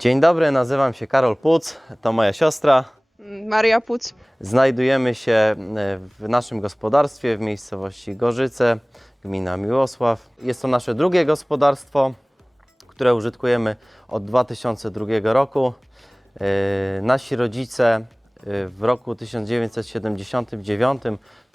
Dzień dobry, nazywam się Karol Puc, to moja siostra. Maria Puc. Znajdujemy się e, w naszym gospodarstwie w miejscowości Gorzyce, gmina Miłosław. Jest to nasze drugie gospodarstwo, które użytkujemy od 2002 roku. E, Nasi rodzice e, w roku 1979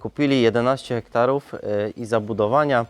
kupili 11 hektarów i zabudowania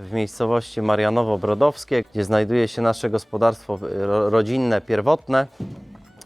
w miejscowości Marianowo-Brodowskie, gdzie znajduje się nasze gospodarstwo ro- rodzinne, pierwotne.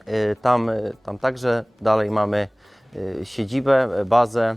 Y, Tam, y, tam także dalej mamy y, siedzibę, bazę.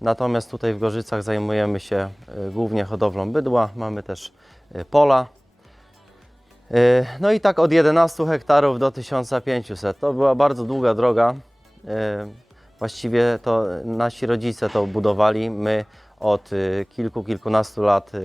Natomiast tutaj w Gorzycach zajmujemy się głównie hodowlą bydła. Mamy też pola. No i tak od 11 hektarów do 1500. To była bardzo długa droga. Właściwie to nasi rodzice to budowali. My od y, kilku, kilkunastu lat y,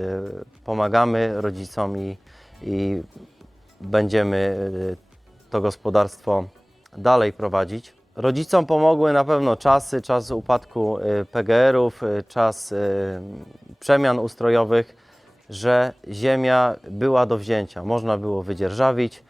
pomagamy rodzicom i, i będziemy y, to gospodarstwo dalej prowadzić. Rodzicom pomogły na pewno czasy, czas upadku PGR-ów, czas przemian ustrojowych, że ziemia była do wzięcia, można było wydzierżawić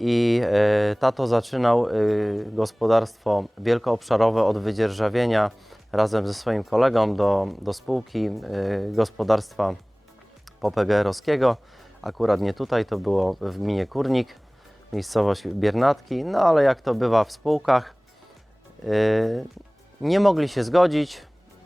i tato zaczynał gospodarstwo wielkoobszarowe od wydzierżawienia razem ze swoim kolegą do, do spółki y, gospodarstwa PGR-owskiego. Akurat nie tutaj, to było w gminie Kurnik, miejscowość Biernatki, no ale jak to bywa w spółkach, yy, nie mogli się zgodzić,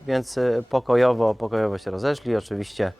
więc yy, pokojowo, pokojowo się rozeszli. Oczywiście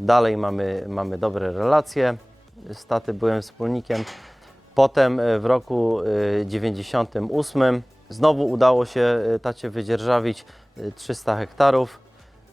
dalej mamy, mamy dobre relacje. Z taty byłem wspólnikiem. Potem w roku yy, 98 znowu udało się yy, tacie wydzierżawić yy, 300 hektarów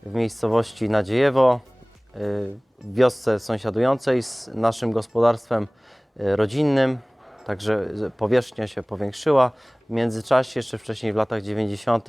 w miejscowości Nadziejewo, yy, w wiosce sąsiadującej z naszym gospodarstwem rodzinnym. Także powierzchnia się powiększyła. W międzyczasie, jeszcze wcześniej w latach 90.,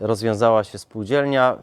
rozwiązała się spółdzielnia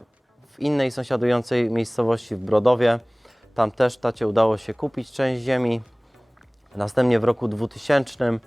w innej sąsiadującej miejscowości w Brodowie. Tam też tacie udało się kupić część ziemi. Następnie w roku 2000 yy,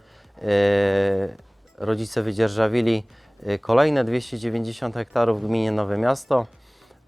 rodzice wydzierżawili yy, kolejne 290 hektarów w gminie Nowe Miasto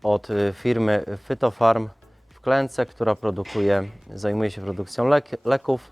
od yy, firmy Phytofarm w Klęce, która produkuje, zajmuje się produkcją lek, leków.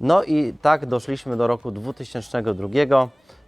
No i tak doszliśmy do roku 2002,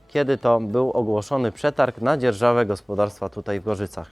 kiedy to był ogłoszony przetarg na dzierżawę gospodarstwa tutaj w Gorzycach.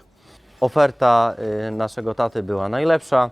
Oferta y, naszego taty była najlepsza,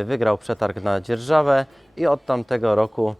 y, wygrał przetarg na dzierżawę i od tamtego roku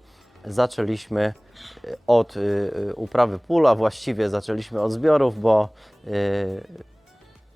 zaczęliśmy y, od y, uprawy pól, a właściwie zaczęliśmy od zbiorów, bo y,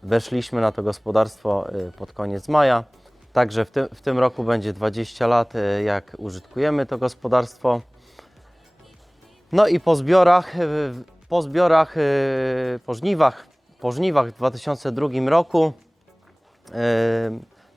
weszliśmy na to gospodarstwo pod koniec maja. Także w tym, w tym roku będzie 20 lat, jak użytkujemy to gospodarstwo. No i po zbiorach, po zbiorach, po żniwach, po żniwach w 2002 roku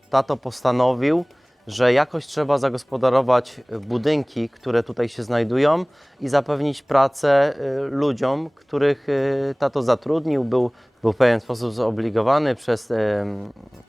tato postanowił, że jakoś trzeba zagospodarować budynki, które tutaj się znajdują i zapewnić pracę y, ludziom, których y, tato zatrudnił. Był, był w pewien sposób zobligowany przez y,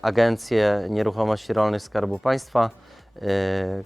Agencję Nieruchomości Rolnych Skarbu Państwa,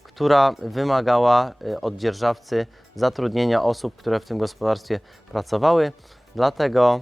która wymagała od dzierżawcy zatrudnienia osób, które w tym gospodarstwie pracowały. Dlatego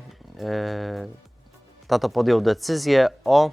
tato podjął decyzję o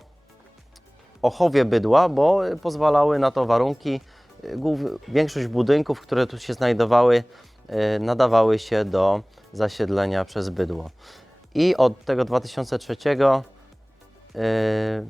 o chowie bydła, bo pozwalały na to warunki. Większość budynków, które tu się znajdowały, e, nadawały się do zasiedlenia przez bydło. I od tego 2003 e,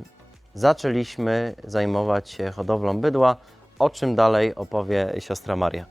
zaczęliśmy zajmować się hodowlą bydła, o czym dalej opowie siostra Maria.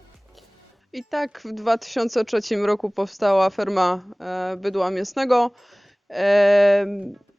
I tak w 2003 roku powstała ferma e, bydła mięsnego.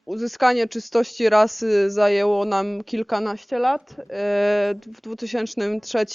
Uzyskanie czystości rasy zajęło nam kilkanaście lat. E, W 2003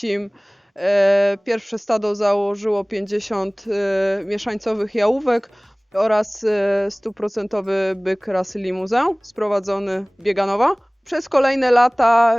e, pierwsze stado założyło 50 e, mieszańcowych jałówek. oraz stuprocentowy byk rasy limuzę, sprowadzony Bieganowa. Przez kolejne lata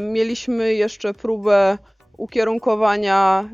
mieliśmy jeszcze próbę ukierunkowania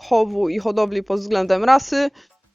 chowu i hodowli pod względem rasy.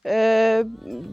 E,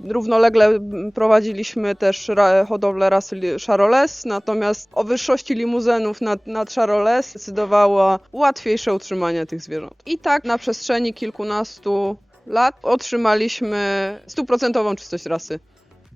Równolegle prowadziliśmy też hodowlę rasy Charolais, natomiast o wyższości limuzenów nad, nad Charolais decydowało łatwiejsze utrzymanie tych zwierząt. I tak na przestrzeni kilkunastu lat otrzymaliśmy stuprocentową czystość rasy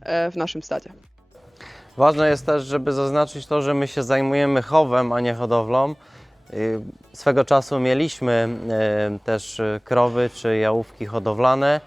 e, w naszym stadzie. Ważne jest też, żeby zaznaczyć to, że my się zajmujemy chowem, a nie hodowlą. Swego czasu mieliśmy y, też krowy czy jałówki hodowlane,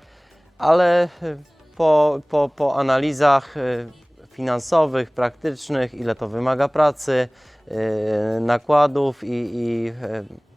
ale y, po, po, po analizach y, finansowych, praktycznych, ile to wymaga pracy, y, nakładów i, i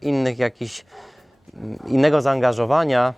innych jakichś mm, innego zaangażowania,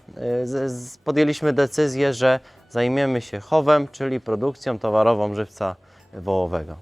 podjęliśmy decyzję, że zajmiemy się chowem, czyli produkcją towarową żywca wołowego.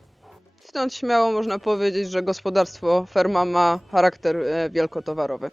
Stąd śmiało można powiedzieć, że gospodarstwo ferma ma charakter e, wielkotowarowy.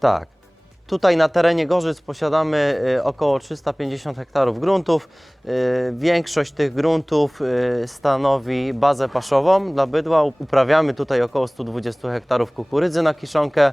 Tak. Tutaj na terenie Gorzyc posiadamy y, około 350 hektarów gruntów. Y, Większość tych gruntów y, stanowi bazę paszową dla bydła. Uprawiamy tutaj około 120 hektarów kukurydzy na kiszonkę.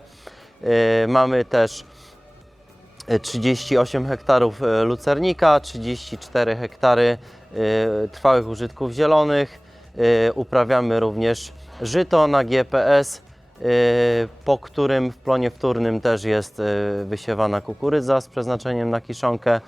Mamy też y, 38 hektarów lucernika, 34 hektary trwałych użytków zielonych. Uprawiamy również żyto na GPS, po którym w plonie wtórnym też jest y, wysiewana kukurydza z przeznaczeniem na kiszonkę,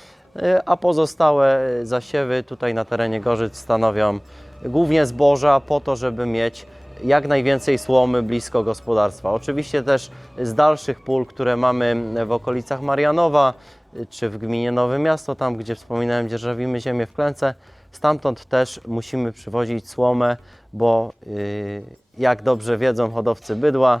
y, a pozostałe zasiewy tutaj na terenie Gorzyc stanowią głównie zboża po to, żeby mieć jak najwięcej słomy blisko gospodarstwa. Oczywiście też z dalszych pól, które mamy w okolicach Marianowa y, czy w gminie Nowe Miasto, tam gdzie wspominałem, dzierżawimy ziemię w Klęce, stamtąd też musimy przywozić słomę, bo y, jak dobrze wiedzą hodowcy bydła,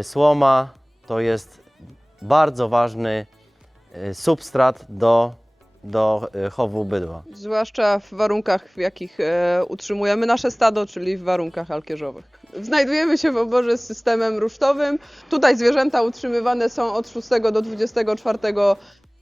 y, słoma to jest bardzo ważny y, substrat do, do chowu bydła. Zwłaszcza w warunkach, w jakich e, utrzymujemy nasze stado, czyli w warunkach alkierzowych. Znajdujemy się w oborze z systemem rusztowym. Tutaj zwierzęta utrzymywane są od 6 do 24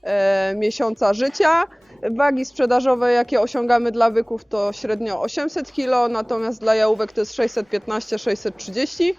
e, miesiąca życia. Wagi sprzedażowe, jakie osiągamy dla byków, to średnio 800 kg, natomiast dla jałówek to jest 615-630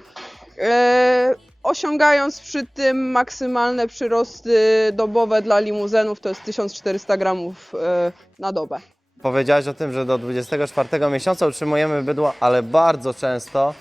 e, osiągając przy tym maksymalne przyrosty dobowe dla limuzenów, to jest 1400 gramów e, na dobę. Powiedziałeś o tym, że do 24 miesiąca utrzymujemy bydło, ale bardzo często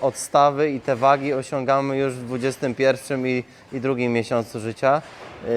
odstawy i te wagi osiągamy już w 21 i, i drugim miesiącu życia, yy,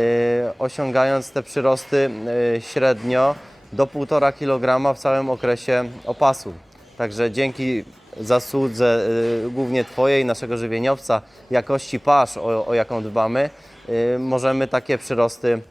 osiągając te przyrosty yy, średnio do 1,5 kg w całym okresie opasu. Także dzięki zasłudze yy, głównie Twojej, naszego żywieniowca, jakości pasz, o, o jaką dbamy, yy, możemy takie przyrosty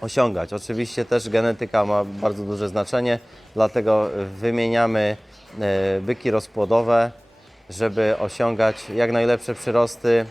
osiągać. Oczywiście też genetyka ma bardzo duże znaczenie, dlatego wymieniamy byki rozpłodowe, żeby osiągać jak najlepsze przyrosty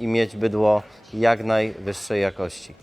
i mieć bydło jak najwyższej jakości.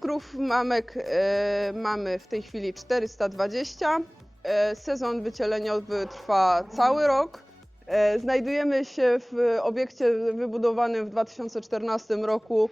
Krów mamek e, mamy w tej chwili 420. E, sezon wycieleniowy trwa cały rok. E, znajdujemy się w obiekcie wybudowanym w 2014 roku,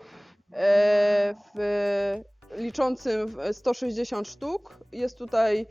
w, liczącym w 160 sztuk. Jest tutaj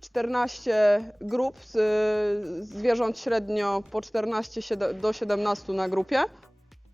14 grup z, zwierząt średnio po 14 siede- do 17 na grupie.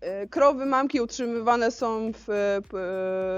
E, Krowy mamki utrzymywane są w, p-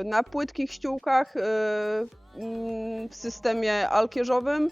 na płytkich ściółkach e, mm, w systemie alkierzowym.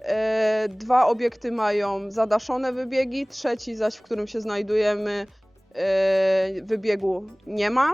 E, Dwa obiekty mają zadaszone wybiegi, trzeci zaś, w którym się znajdujemy, e, wybiegu nie ma.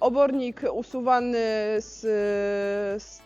Obornik usuwany z, z,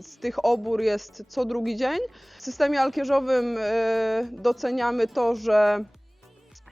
z tych obór jest co drugi dzień. W systemie alkierzowym e, doceniamy to, że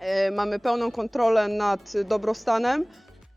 E, Mamy pełną kontrolę nad dobrostanem.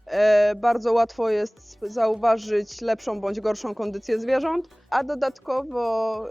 E, Bardzo łatwo jest zauważyć lepszą bądź gorszą kondycję zwierząt, a dodatkowo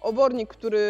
obornik, który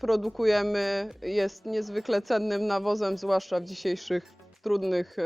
produkujemy, jest niezwykle cennym nawozem, zwłaszcza w dzisiejszych trudnych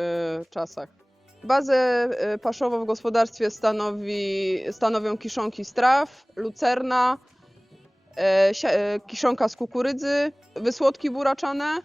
czasach. Bazę e, paszową w gospodarstwie stanowi, stanowią kiszonki z traw, lucerna, e, e, kiszonka z kukurydzy, wysłodki buraczane,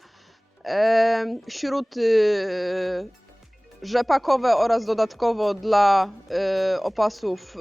śruty rzepakowe oraz dodatkowo dla opasów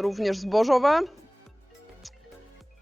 również zbożowe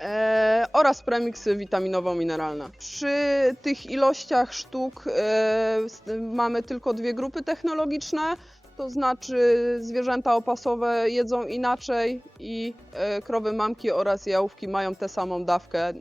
e, oraz premiksy witaminowo-mineralne. Przy tych ilościach sztuk e, mamy tylko dwie grupy technologiczne, to znaczy zwierzęta opasowe jedzą inaczej i e, krowy mamki oraz jałówki mają tę samą dawkę, e,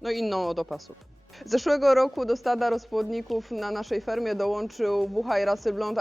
no inną od opasów. Zeszłego roku do stada rozpłodników na naszej fermie dołączył buchaj rasy Blond.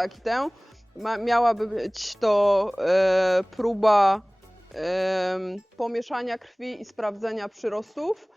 Ma, miałaby być to e, próba pomieszania krwi i sprawdzenia przyrostów.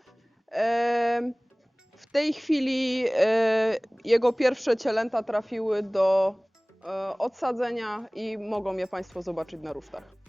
W tej chwili e, jego pierwsze cielęta trafiły do e, odsadzenia i mogą je Państwo zobaczyć na rusztach.